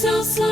So slow.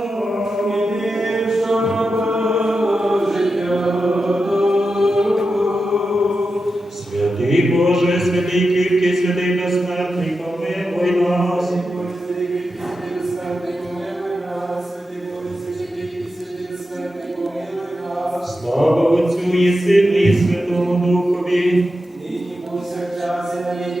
Повсякчас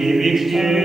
і на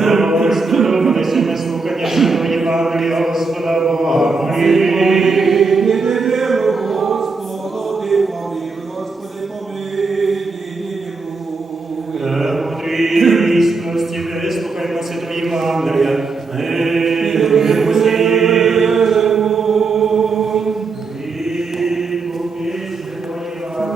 Що ми слухання Євангелія Господа Бога.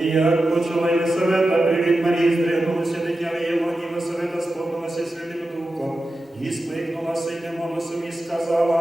І як почула Єлисавета, привіт Марії, здригнулося дитя в її лоні, Єлисавета сповнилася Святим Духом. І скликнула сильним голосом і сказала,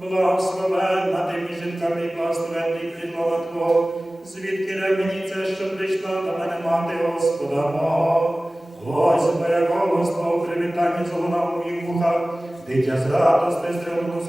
Благословенна ти між жінками і благословенний плідлова Твого, звідки мені це, що прийшла до мене мати Господа мого. Ось моя голос твого привітання залунав у вухах, дитя з радости здригнулося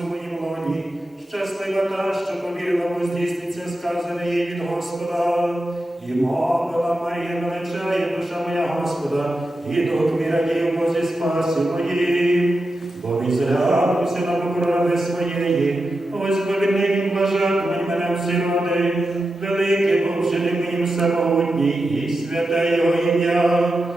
самогутній, і святе його ім'я.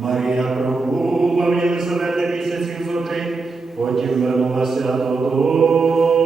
Марія пробула в Єлисавети місяців зо три, потім вернулася додому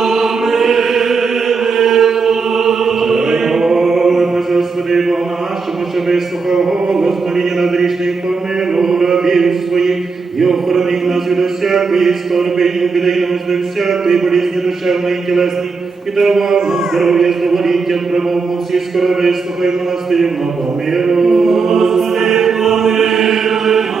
Господи, Бог нашому, що вислухав голос, моління надрічних помилуй рабів своїх і охоронив нас від усякої скорби, і біди нас до всякої болізні душевної і тілесні, і давав нам здоров'я, здоволіття, правому всі скоро вислухай нас, дивно помилуй. Господи, помилуй.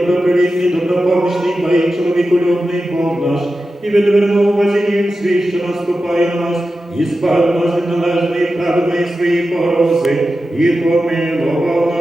Милостивий, доброприлітний, добропомічний, й чоловіколюбний Бог наш, і відвернув базінів свій, що наступає на нас, і спав нас від належної праведної свої порози, і помилував нас.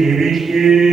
Віки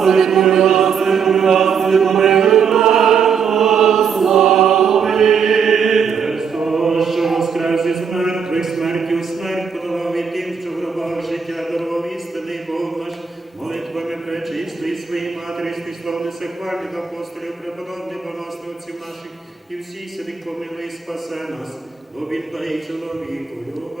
молитвами пречистої своїй матері, славних хвальних апостолів, преподобних боносновців наших, і всіх святих помилуй, спасе нас, бо він дає чоловіку любов.